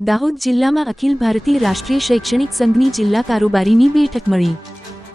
દાહોદ જિલ્લામાં અખિલ ભારતીય રાષ્ટ્રીય શૈક્ષણિક સંઘની જિલ્લા કારોબારીની બેઠક મળી.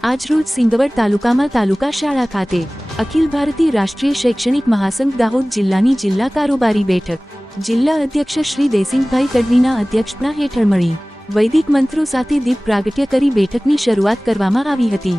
આજરોજ સિંગવડ તાલુકામાં તાલુકા શાળા ખાતે અખિલ ભારતીય રાષ્ટ્રીય શૈક્ષણિક મહાસંઘ દાહોદ જિલ્લાની જિલ્લા કારોબારી બેઠક. જિલ્લા અધ્યક્ષ શ્રી દેસિંગભાઈ તડવીના અધ્યક્ષના હેઠળ મળી. વૈદિક મંત્રો સાથે દીપ પ્રાગટ્ય કરી બેઠકની શરૂઆત કરવામાં આવી હતી.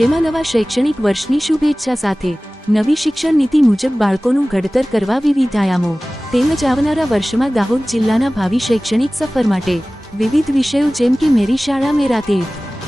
જેમાં નવા શૈક્ષણિક વર્ષની શુભેચ્છા સાથે નવી શિક્ષણ નીતિ મુજબ બાળકોનું ઘડતર કરવા વિવિધ આયામો તેમજ આવનારા વર્ષમાં દાહોદ જિલ્લાના ભાવિ શૈક્ષણિક સફર માટે વિવિધ વિષયો જેમ કે મેરી શાળા મેરાતે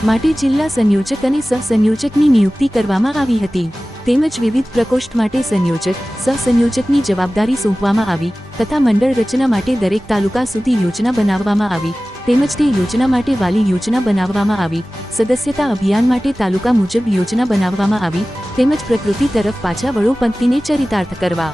માટે જિલ્લા સંયોજક અને સહસંયોજકની નિયુક્તિ કરવામાં આવી હતી. તેમજ વિવિધ પ્રકોષ્ઠ માટે સંયોજક, સહસંયોજકની જવાબદારી સોંપવામાં આવી તથા મંડળ રચના માટે દરેક તાલુકા સુધી યોજના બનાવવામાં આવી. તેમજ તે યોજના માટે વાલી યોજના બનાવવામાં આવી. સદસ્યતા અભિયાન માટે તાલુકા મુજબ યોજના બનાવવામાં આવી. તેમજ પ્રકૃતિ તરફ પાછા વળો પંક્તિને ચરિતાર્થ કરવા.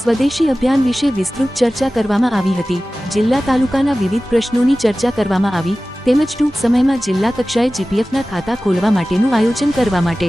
સ્વદેશી અભિયાન વિશે વિસ્તૃત ચર્ચા કરવામાં આવી હતી. જિલ્લા તાલુકાના વિવિધ પ્રશ્નોની ચર્ચા કરવામાં આવી, તેમજ ટૂંક સમયમાં જિલ્લા કક્ષાએ જીપીએફના ખાતા ખોલવા માટેનું આયોજન કરવા માટે.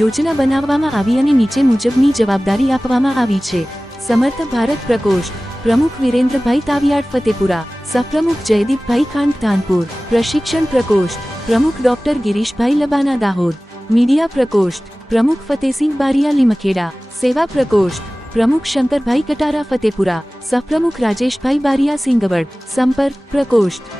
યોજના બનાવવામાં આવી અને નીચે મુજબની જવાબદારી આપવામાં આવી છે. સમર્થ ભારત પ્રકોષ્ઠ, પ્રમુખ વિરેન્દ્રભાઈ તાવિયાડ ફતેપુરા, સહપ્રમુખ જયદીપભાઈ ખાંડ ધાનપુર પ્રશિક્ષણ પ્રકોષ્ઠ, પ્રમુખ ડોક્ટર ગિરીશભાઈ લબાના દાહોદ, મીડિયા પ્રકોષ્ઠ, પ્રમુખ ફતેસિંહ બારિયા લીમખેડા સેવા પ્રકોષ્ઠ પ્રમુખ શંકરભાઈ કટારા ફતેપુરા, સહપ્રમુખ રાજેશભાઈ બારિયા સિંગવડ, સંપર્ક પ્રકોષ્ઠ,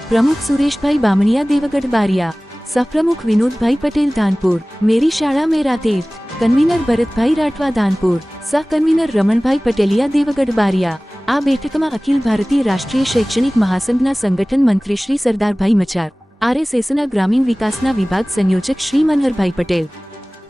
પ્રમુખ સુરેશભાઈ બામણિયા દેવગઢ બારિયા, સહપ્રમુખ વિનોદભાઈ પટેલ ધાનપુર, મેરી શાળા મેરા તીર્થ, કન્વીનર ભરતભાઈ રાઠવા ધાનપુર સહ કન્વીનર રમણભાઈ પટેલિયા દેવગઢ બારિયા. આ બેઠકમાં અખિલ ભારતીય રાષ્ટ્રીય શૈક્ષણિક મહાસંઘના સંગઠન મંત્રી શ્રી સરદારભાઈ મચાર, આરએસએસના ગ્રામીણ વિકાસના વિભાગ સંયોજક શ્રી મનહરભાઈ પટેલ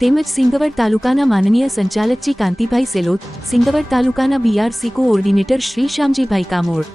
તેમજ સિંગવડ તાલુકાના માનનીય સંચાલકજી કાંતિભાઈ સેલોત, સિંગવડ તાલુકાના બીઆરસી કોઓર્ડિનેટર શ્રી શ્યામજીભાઈ કામોડ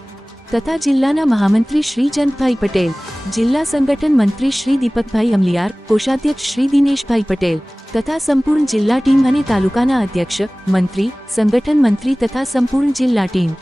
તથા જિલ્લાના મહામંત્રી શ્રી જંતભાઈ પટેલ, જિલ્લા સંગઠન મંત્રી શ્રી દીપકભાઈ અમલિયાર, કોષાધ્યક્ષ શ્રી દિનેશભાઈ પટેલ તથા સંપૂર્ણ જિલ્લા ટીમ અને તાલુકાના અધ્યક્ષ, મંત્રી, સંગઠન મંત્રી તથા સંપૂર્ણ જિલ્લા ટીમ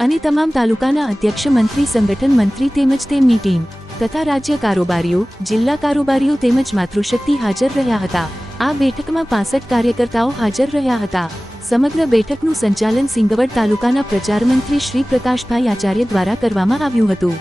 અને તમામ તાલુકાના અધ્યક્ષ, મંત્રી, સંગઠન મંત્રી તેમજ તેમની ટીમ તથા રાજ્ય કારોબારીઓ, જિલ્લા કારોબારીઓ તેમજ માતૃશક્તિ હાજર રહ્યા હતા. આ બેઠકમાં પાસઠ કાર્યકર્તાઓ હાજર રહ્યા હતા. સમગ્ર બેઠકનું સંચાલન સિંગવડ તાલુકાના પ્રચાર મંત્રી શ્રી પ્રકાશભાઈ આચાર્ય દ્વારા કરવામાં આવ્યું હતું.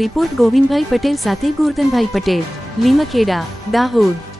રિપોર્ટ ગોવિંદભાઈ પટેલ સાથે ગોરધનભાઈ પટેલ, લીમખેડા, દાહોદ.